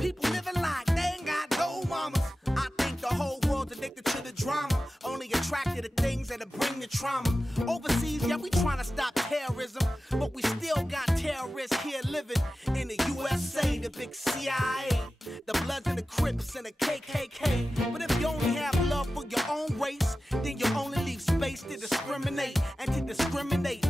People living like they ain't got no mamas. I think the whole world's addicted to the drama. Only attracted to things that'll bring the trauma. Overseas, yeah, we trying to stop terrorism. But we still got terrorists here living in the USA, the big CIA. The Bloods and the Crips and the KKK. But if you only have love for your own race, then you only leave space to discriminate. And to discriminate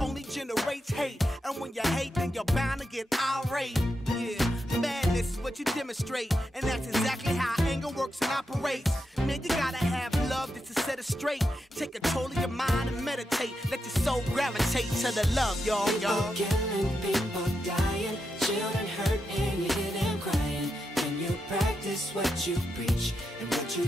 only generates hate. And when you hate, then you're bound to get irate. Yeah madness is what you demonstrate. And that's exactly how anger works and operates. Man, you gotta have love just to set it straight. Take control of your mind and meditate. Let your soul gravitate to the love, y'all, y'all. People killing, people dying, children hurt and you hear them crying. Can you practice what you preach and would you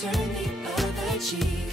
turn the other cheek?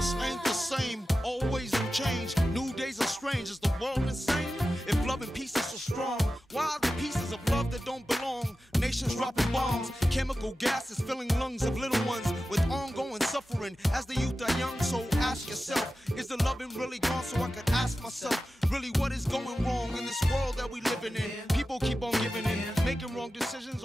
Just ain't the same, always in change. New days are strange, is the world insane? If love and peace is so strong, why are the pieces of love that don't belong? Nations dropping bombs, chemical gases filling lungs of little ones with ongoing suffering. As the youth are young, so ask yourself, is the loving really gone? So I could ask myself, really what is going wrong in this world that we living in? People keep on giving in, making wrong decisions,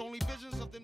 only visions of them.